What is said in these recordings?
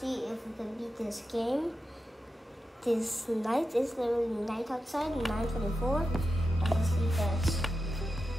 see if we can beat this game. This night is literally night outside, 9.24. I sleep at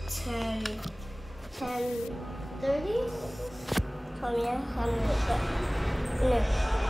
10, 10 30. Come here, I'm gonna No,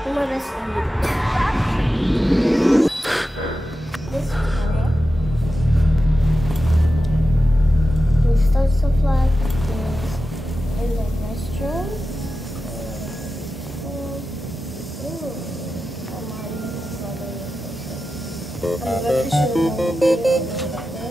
do my best to read. This color. The start supply is in the restroom. Uh, ooh, I'm already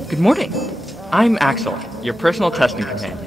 Good morning. I'm Axel, your personal testing companion.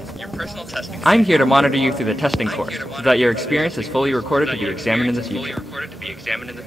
I'm here to monitor you through the testing course, so that your experience is fully recorded to be examined in the future.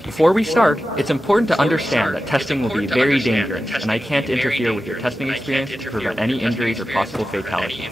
Before we start, it's important to understand that testing will be very dangerous, and I can't interfere with your testing experience to prevent any injuries or possible fatalities.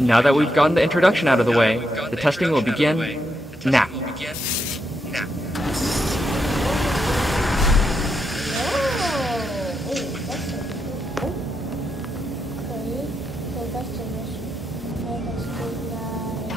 Now that we've gotten the introduction out of the way, the testing will begin now.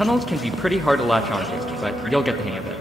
Tunnels can be pretty hard to latch onto, but you'll get the hang of it.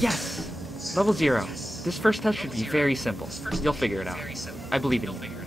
Yes! Level zero. This first test should be very simple. You'll figure it out. I believe in you.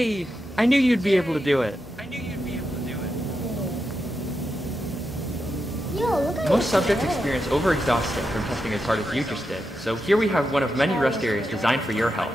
Yay! I knew you'd be able to do it. Most subjects experience overexhaustion from testing as hard as you just did, so here we have one of many rest areas designed for your health.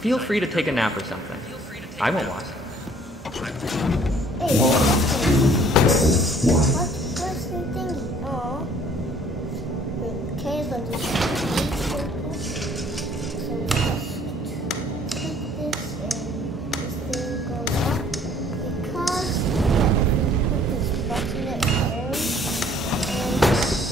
Feel free to take a nap or something. I won't watch.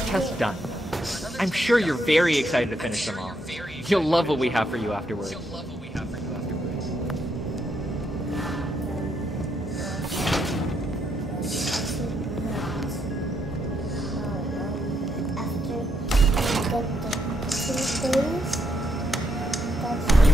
Another test done. I'm sure you're very excited to finish them all. You'll love what we have for you afterwards. You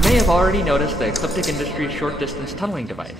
may have already noticed the Ecliptic Industries short distance tunneling device.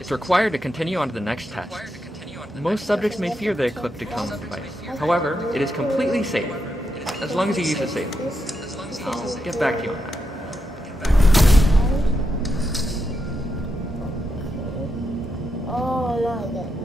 It's required to continue on to the next test. Most subjects may fear the ecliptic tunneling device. However, it is completely safe, as long as you use it safely. I'll get back to you on that. Oh, I get lost.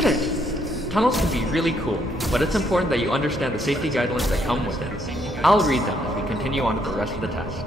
Did it! Tunnels can be really cool, but it's important that you understand the safety guidelines that come with it. I'll read them as we continue on to the rest of the test.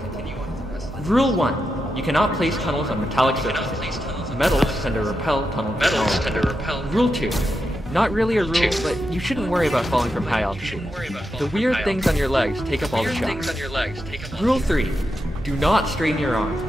Rule 1. You cannot place tunnels on metallic surfaces. Metals tend to repel tunnel Metals tend to repel. Rule 2. Not really a rule, but you shouldn't worry about falling from high altitude. The weird things on your legs take up all the shots. Rule 3. Do not strain your arms.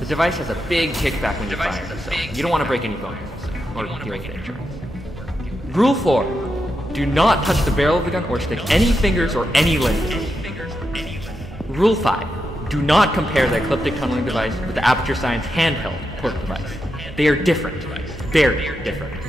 The device has a big kickback when you fire, so you don't want to break any bones or deal with injury. Rule 4. Do not touch the barrel of the gun or stick any fingers or any lenses. Rule 5. Do not compare the ecliptic tunneling device with the Aperture Science handheld portal device. They are different. Very different.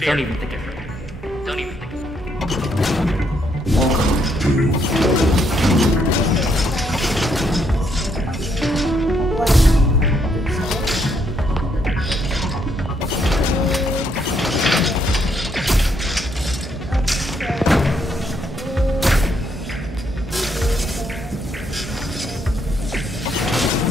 Don't even think of it. Don't even think of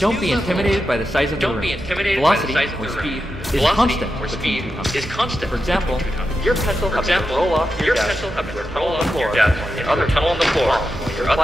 Don't be intimidated by the size of the room. be intimidated Velocity by the size of or the speed is constant or speed is constant. For example, between two tunnels. your pencil happens to roll off your, your desk pencil to a tunnel roll on the off floor, your desk your other tunnel on the floor, your your other.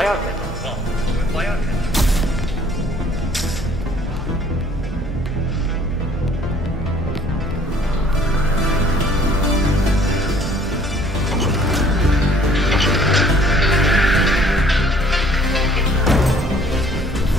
Well, fly out pencil.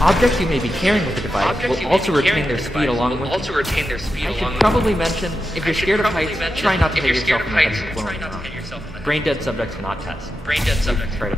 Objects you may be carrying with the device Objects will also retain their speed along with also retain their speed I along should probably mention, if you're scared of heights, try not to hit yourself in the head heights, with try not to hit yourself in the head. Brain dead subjects cannot test. Brain dead subjects. Try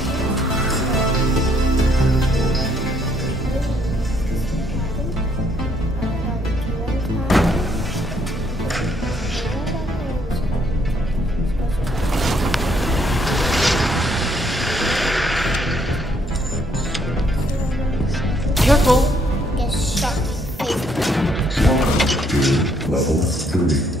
Level 3.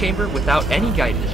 Chamber without any guidance.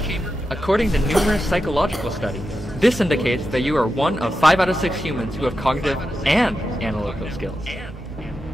According to numerous psychological studies, this indicates that you are one of 5 out of 6 humans who have cognitive and analytical skills.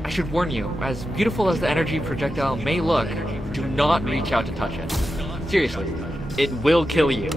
I should warn you, as beautiful as the energy projectile may look, do not reach out to touch it. Seriously, it will kill you.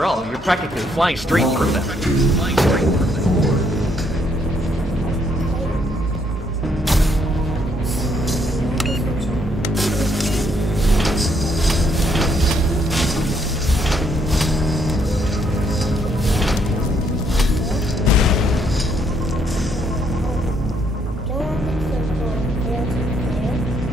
After all, you're practically flying straight through them.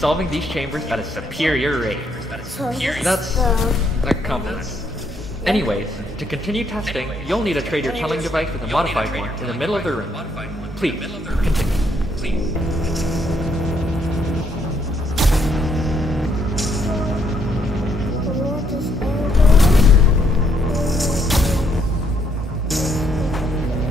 Solving these chambers at a superior rate. That's a compliment. Anyways, to continue testing, you'll need to trade your tunneling device with a modified one in the middle of the room. Please, continue.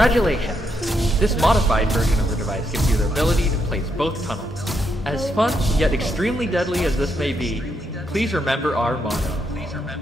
Congratulations! This modified version of the device gives you the ability to place both tunnels. As fun, yet extremely deadly as this may be, please remember our motto.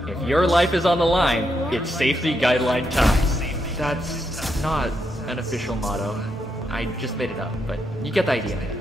If your life is on the line, it's safety guideline time. That's not an official motto. I just made it up, but you get the idea.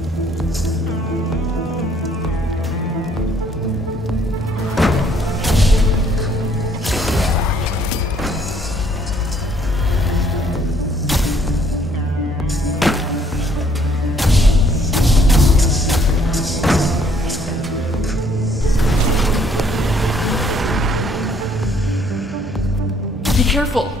Careful!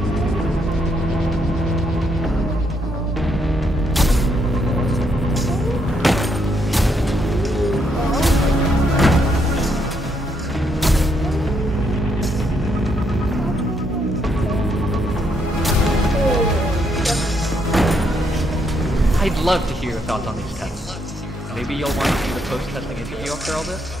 I'd love to hear your thoughts on these tests. Maybe you'll want to do the post-testing interview after all this?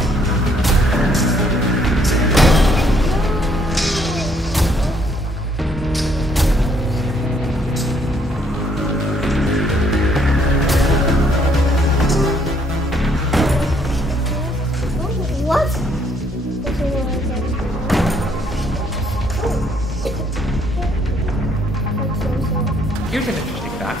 Here's an interesting fact.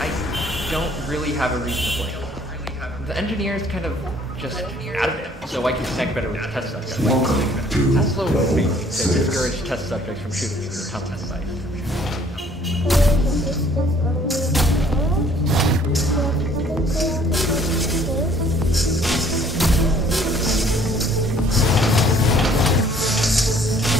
I don't really have a reason to blame. The engineer is kind of just out of it, so I can connect better with test subjects. Tesla was made to discourage test subjects from shooting using the autonomous device.